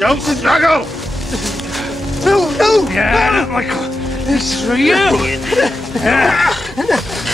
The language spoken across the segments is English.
Don't struggle! No, no! Yeah, out of my car! This is for you!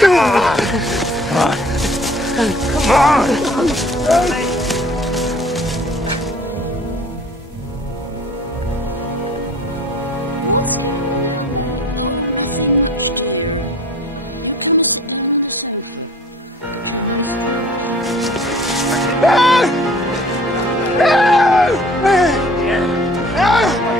Come on! Come on!